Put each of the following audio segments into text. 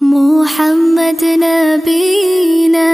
محمد نبينا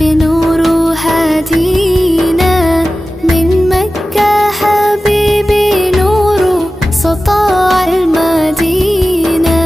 بنوره هدينا من مكة حبيبي نوره سطاع المدينة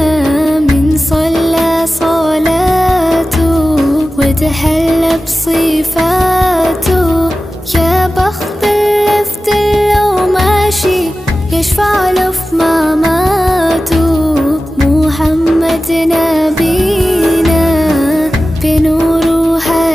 من صلى صلاته وتحلى بصفاته يا بخت اللي في ماشي يشفع لف في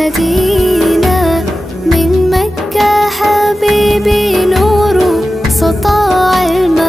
المدينة. من مكة حبيبي نوره سطاع المدينة.